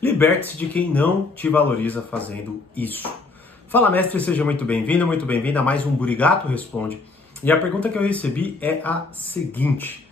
Liberte-se de quem não te valoriza fazendo isso. Fala, mestre, seja muito bem-vindo, muito bem-vinda a mais um Burigato Responde. E a pergunta que eu recebi é a seguinte: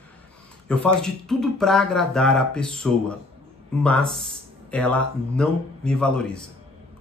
Eu faço de tudo para agradar a pessoa, mas ela não me valoriza.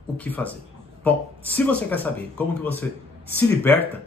O que fazer? Bom, se você quer saber como que você se liberta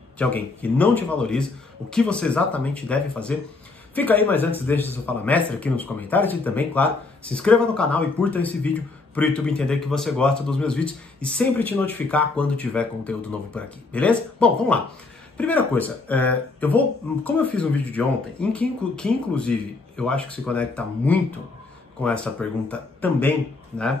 de alguém que não te valoriza, o que você exatamente deve fazer, Fica aí, mas antes deixe seu Fala Mestre aqui nos comentários e também, claro, se inscreva no canal e curta esse vídeo para o YouTube entender que você gosta dos meus vídeos e sempre te notificar quando tiver conteúdo novo por aqui, beleza? Bom, vamos lá. Primeira coisa, é, eu vou, como eu fiz um vídeo de ontem, em que, que inclusive eu acho que se conecta muito com essa pergunta também, né?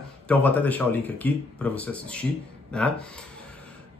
Então eu vou até deixar o link aqui para você assistir, né?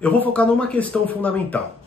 Eu vou focar numa questão fundamental,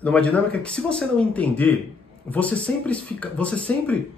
numa dinâmica que se você não entender, você sempre, fica, você sempre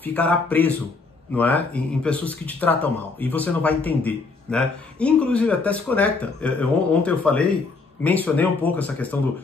ficará preso não é? Em, em, pessoas que te tratam mal e você não vai entender, né? Inclusive até se conecta. Eu, eu, ontem eu falei, mencionei um pouco essa questão do,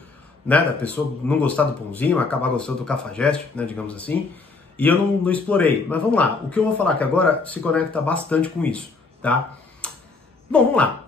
né, da pessoa não gostar do pãozinho, acabar gostando do cafajeste, né, digamos assim. E eu não, não, explorei. Mas vamos lá. O que eu vou falar aqui agora se conecta bastante com isso, tá? Bom, vamos lá.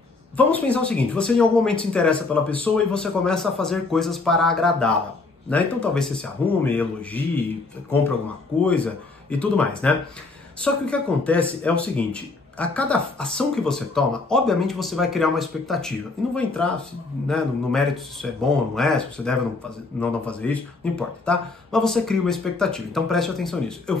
Vamos pensar o seguinte: você em algum momento se interessa pela pessoa e você começa a fazer coisas para agradá-la. Né? Então talvez você se arrume, elogie, compre alguma coisa e tudo mais, né? Só que o que acontece é o seguinte, a cada ação que você toma, obviamente você vai criar uma expectativa. E não vou entrar né, no mérito se isso é bom ou não é, se você deve não fazer, não, não fazer isso, não importa, tá? Mas você cria uma expectativa. Então preste atenção nisso. Eu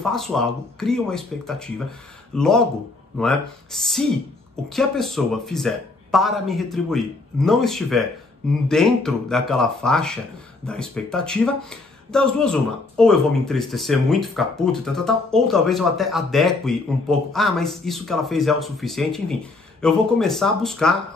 faço algo, crio uma expectativa, logo, não é? Se o que a pessoa fizer para me retribuir não estiver dentro daquela faixa da expectativa, das duas, uma. Ou eu vou me entristecer muito, ficar puto e tal, tal, tal, ou talvez eu até adeque um pouco. Ah, mas isso que ela fez é o suficiente, enfim. Eu vou começar a buscar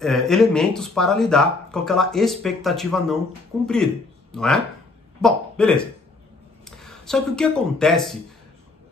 é, elementos para lidar com aquela expectativa não cumprida, não é? Bom, beleza. Só que o que acontece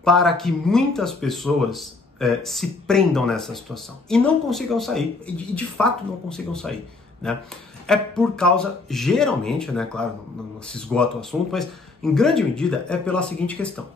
para que muitas pessoas é, se prendam nessa situação e não consigam sair, e de, fato não consigam sair, né? É por causa, geralmente, né, claro, não, não, se esgota o assunto, mas em grande medida é pela seguinte questão.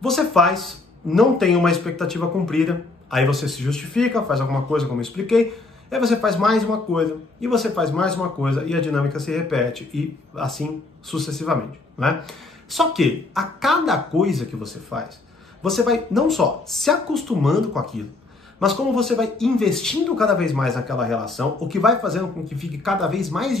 Você faz, não tem uma expectativa cumprida, aí você se justifica, faz alguma coisa como eu expliquei, aí você faz mais uma coisa, e você faz mais uma coisa, e a dinâmica se repete, e assim sucessivamente, né? Só que a cada coisa que você faz, você vai não só se acostumando com aquilo, mas como você vai investindo cada vez mais naquela relação, o que vai fazendo com que fique cada vez mais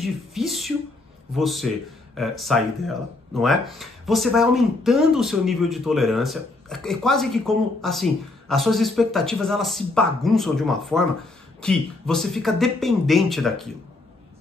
difícil você é, sair dela, não é? Você vai aumentando o seu nível de tolerância, é quase que como assim, as suas expectativas elas se bagunçam de uma forma que você fica dependente daquilo.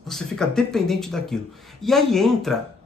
Você fica dependente daquilo. E aí entra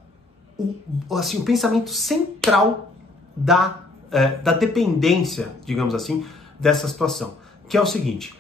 o, assim, o pensamento central da, é, da dependência, digamos assim, dessa situação que é o seguinte: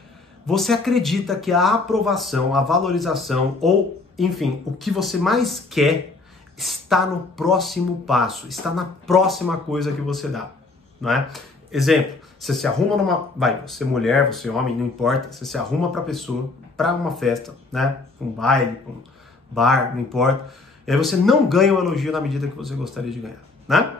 você acredita que a aprovação, a valorização ou, enfim, o que você mais quer está no próximo passo, está na próxima coisa que você dá, não é? Exemplo, você se arruma numa, vai, você mulher, você homem, não importa, você se arruma para pessoa, para uma festa, né? Um baile, um bar, não importa. E aí você não ganha o elogio na medida que você gostaria de ganhar, né?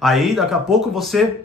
Aí daqui a pouco você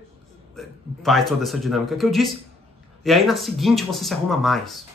faz toda essa dinâmica que eu disse, e aí na seguinte você se arruma mais.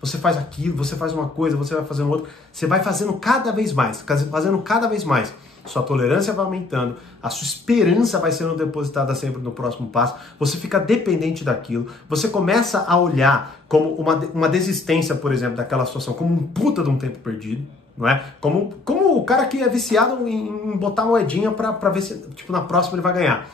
Você faz aquilo, você faz uma coisa, você vai fazendo outra. Você vai fazendo cada vez mais, fazendo cada vez mais. Sua tolerância vai aumentando, a sua esperança vai sendo depositada sempre no próximo passo. Você fica dependente daquilo. Você começa a olhar como uma, uma desistência, por exemplo, daquela situação, como um puta de um tempo perdido não é? Como, como o cara que é viciado em botar moedinha para ver se, tipo, na próxima ele vai ganhar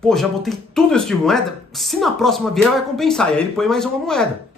pô, já botei tudo isso de moeda, se na próxima vier vai compensar. E aí ele põe mais uma moeda.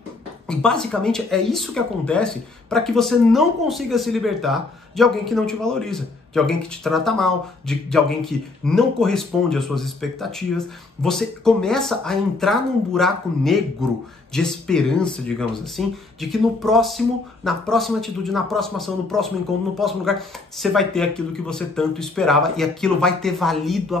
E basicamente é isso que acontece para que você não consiga se libertar de alguém que não te valoriza, de alguém que te trata mal, de, de alguém que não corresponde às suas expectativas. Você começa a entrar num buraco negro de esperança, digamos assim, de que no próximo, na próxima atitude, na próxima ação, no próximo encontro, no próximo lugar, você vai ter aquilo que você tanto esperava e aquilo vai ter valido a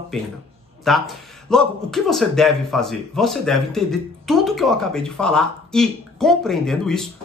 pena tá? Logo, o que você deve fazer? Você deve entender tudo que eu acabei de falar e, compreendendo isso,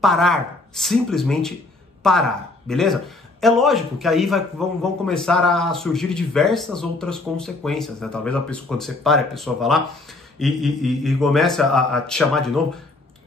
parar, simplesmente parar, beleza? É lógico que aí vai, vão, vão começar a surgir diversas outras consequências, né? Talvez a pessoa, quando você para, a pessoa vai lá e, e, e comece a, a te chamar de novo,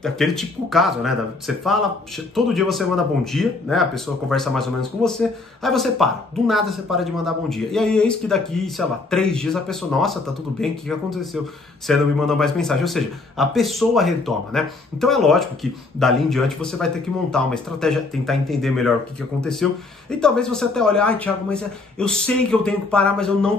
aquele de caso, né? Você fala, todo dia você manda bom dia, né? A pessoa conversa mais ou menos com você, aí você para, do nada você para de mandar bom dia. E aí é isso que daqui, sei lá, três dias a pessoa, nossa, tá tudo bem, o que, que aconteceu? Você não me mandou mais mensagem. Ou seja, a pessoa retoma, né? Então é lógico que dali em diante você vai ter que montar uma estratégia, tentar entender melhor o que, que aconteceu. E talvez você até olhe, ai, Thiago, mas é, eu sei que eu tenho que parar, mas eu não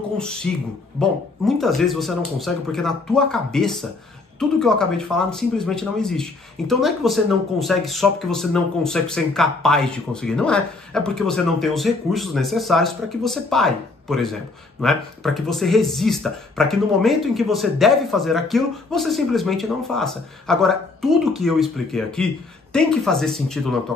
consigo. Bom, muitas vezes você não consegue porque na tua cabeça tudo que eu acabei de falar simplesmente não existe. Então não é que você não consegue só porque você não consegue, você é incapaz de conseguir. Não é. É porque você não tem os recursos necessários para que você pare, por exemplo. Não é? Para que você resista. Para que no momento em que você deve fazer aquilo, você simplesmente não faça. Agora, tudo que eu expliquei aqui tem que fazer sentido na tua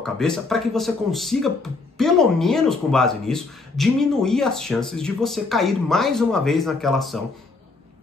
cabeça para que você consiga, pelo menos com base nisso, diminuir as chances de você cair mais uma vez naquela ação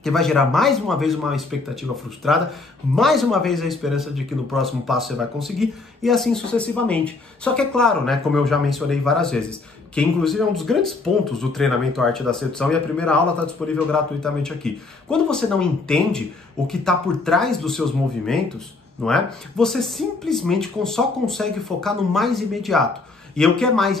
que vai gerar mais uma vez uma expectativa frustrada, mais uma vez a esperança de que no próximo passo você vai conseguir e assim sucessivamente. Só que é claro, né, como eu já mencionei várias vezes, que inclusive é um dos grandes pontos do treinamento Arte da Sedução e a primeira aula está disponível gratuitamente aqui. Quando você não entende o que está por trás dos seus movimentos, não é? Você simplesmente só consegue focar no mais imediato. E o que é mais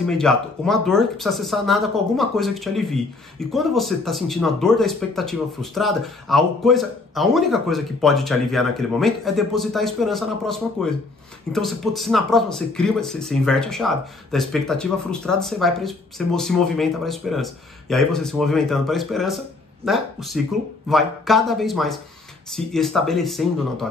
imediato? Uma dor que precisa ser sanada com alguma coisa que te alivie. E quando você está sentindo a dor da expectativa frustrada, a, coisa, a única coisa que pode te aliviar naquele momento é depositar a esperança na próxima coisa. Então, você, se na próxima você cria, você, você inverte a chave. Da expectativa frustrada, você vai pra, você se movimenta para a esperança. E aí, você se movimentando para a esperança, né, o ciclo vai cada vez mais se estabelecendo na tua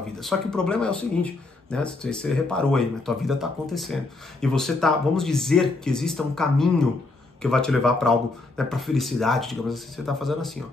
vida. Só que o problema é o seguinte né? Você reparou aí, mas tua vida está acontecendo. E você tá, vamos dizer que exista um caminho que vai te levar para algo, né, para felicidade, digamos assim. Você está fazendo assim, ó.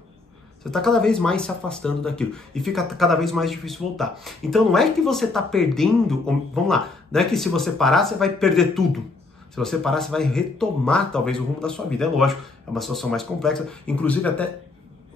Você está cada vez mais se afastando daquilo e fica cada vez mais difícil voltar. Então não é que você está perdendo, vamos lá, não é que se você parar você vai perder tudo. Se você parar, você vai retomar talvez o rumo da sua vida. É lógico, é uma situação mais complexa. Inclusive até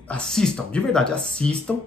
assistam, de verdade, assistam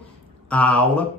a aula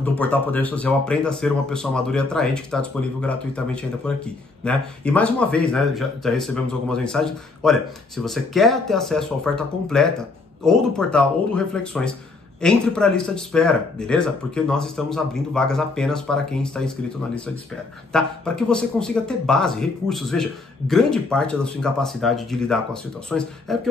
do portal Poder Social Aprenda a Ser uma Pessoa Madura e Atraente, que está disponível gratuitamente ainda por aqui. Né? E mais uma vez, né, já, já recebemos algumas mensagens. Olha, se você quer ter acesso à oferta completa, ou do portal, ou do Reflexões, entre para a lista de espera, beleza? Porque nós estamos abrindo vagas apenas para quem está inscrito na lista de espera, tá? Para que você consiga ter base, recursos. Veja, grande parte da sua incapacidade de lidar com as situações é porque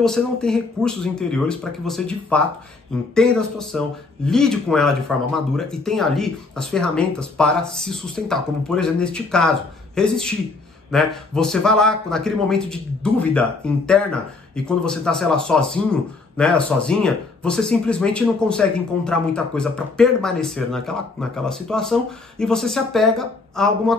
você não tem recursos interiores para que você de fato entenda a situação, lide com ela de forma madura e tenha ali as ferramentas para se sustentar, como por exemplo neste caso, resistir. Né? Você vai lá naquele momento de dúvida interna e quando você está, sei lá, sozinho, né, sozinha, você simplesmente não consegue encontrar muita coisa para permanecer naquela, naquela situação e você se apega a alguma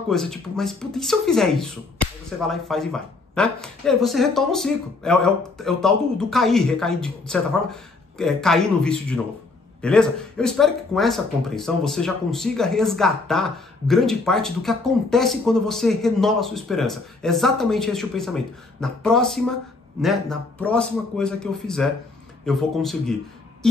coisa, tipo, mas puta, e se eu fizer isso? Aí você vai lá e faz e vai. Né? E aí você retoma o ciclo. É, é, o, é o tal do, do cair, recair de, de certa forma, é, cair no vício de novo. Beleza? Eu espero que com essa compreensão você já consiga resgatar grande parte do que acontece quando você renova a sua esperança. É exatamente esse o pensamento. Na próxima, né, na próxima coisa que eu fizer, eu vou conseguir. E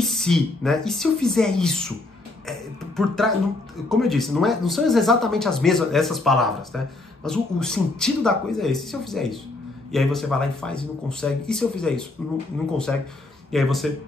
se, né? E se eu fizer isso? É, por trás, como eu disse, não, é, não são exatamente as mesmas essas palavras, né? Mas o, o, sentido da coisa é esse. E se eu fizer isso? E aí você vai lá e faz e não consegue. E se eu fizer isso? Não, não consegue. E aí você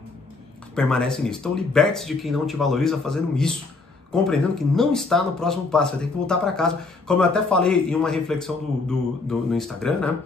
permanece nisso. Então liberte-se de quem não te valoriza fazendo isso. Compreendendo que não está no próximo passo, você tem que voltar para casa. Como eu até falei em uma reflexão do, do, do, no Instagram, né?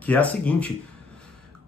Que é a seguinte: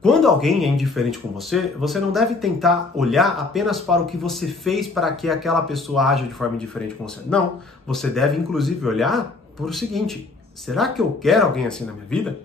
quando alguém é indiferente com você, você não deve tentar olhar apenas para o que você fez para que aquela pessoa haja de forma indiferente com você. Não. Você deve, inclusive, olhar por o seguinte: será que eu quero alguém assim na minha vida?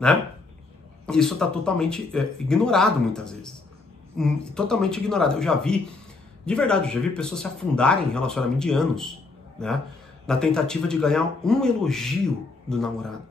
Né? Isso está totalmente é, ignorado muitas vezes. Totalmente ignorado. Eu já vi, de verdade, eu já vi pessoas se afundarem em relacionamento de anos, né? Na tentativa de ganhar um elogio do namorado.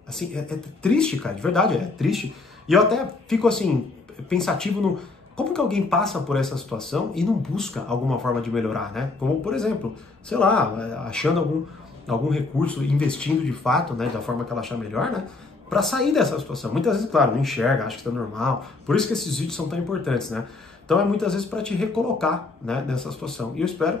Assim, é, é triste, cara, de verdade, é triste e eu até fico assim, pensativo no como que alguém passa por essa situação e não busca alguma forma de melhorar, né? Como, por exemplo, sei lá, achando algum, algum recurso, investindo de fato, né, da forma que ela achar melhor, né? Para sair dessa situação. Muitas vezes, claro, não enxerga, acha que está normal. Por isso que esses vídeos são tão importantes, né? Então é muitas vezes para te recolocar né, nessa situação. E eu espero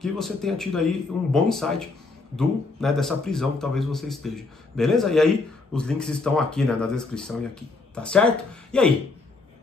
que você tenha tido aí um bom insight do né, dessa prisão que talvez você esteja. Beleza? E aí, os links estão aqui né, na descrição e aqui. Tá certo? E aí?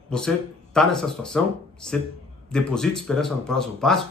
Você tá nessa situação? Você deposita esperança no próximo passo?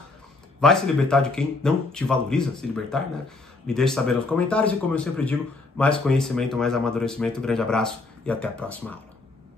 Vai se libertar de quem não te valoriza? Se libertar, né? Me deixe saber nos comentários e, como eu sempre digo, mais conhecimento, mais amadurecimento. Um grande abraço e até a próxima aula.